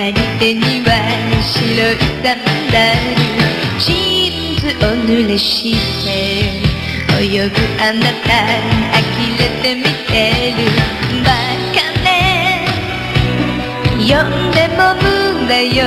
左手には白いサンダルジーンズを濡れして泳ぐあなた呆れて見てる。バカね。呼んでも無だよ。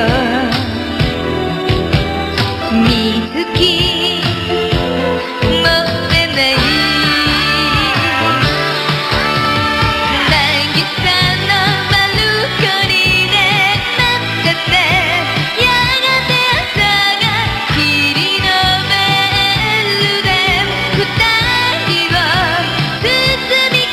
水着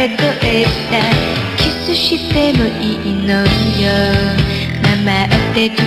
例えばキスしてもいいのよ。名生をると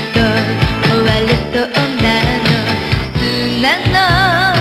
終わるとうなの。砂の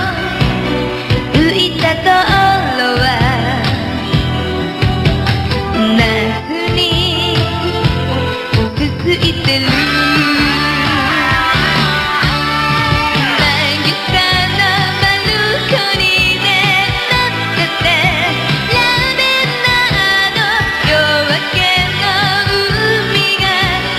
浮いたと